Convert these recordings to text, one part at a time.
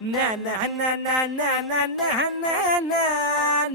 ना na ना ना ना ना ना ना na na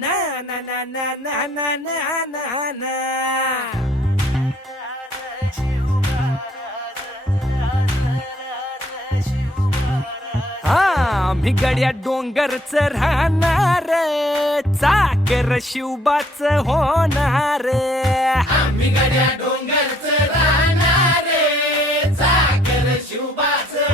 ना ना ना ना ना ना ना ना हा मी गड्या डोंगरच राहणार चाकर शिवबाच होणार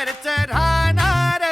साखरच राहणार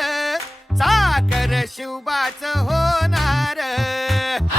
साखर शिवबाच होणार.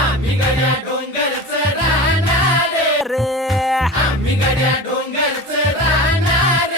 आम्ही गड्या डोंगरच राहणार आम्ही गड्या डोंगरच राहणार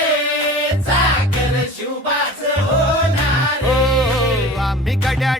साखर शिवबाच होणार. हो, हो आम्ही गड्या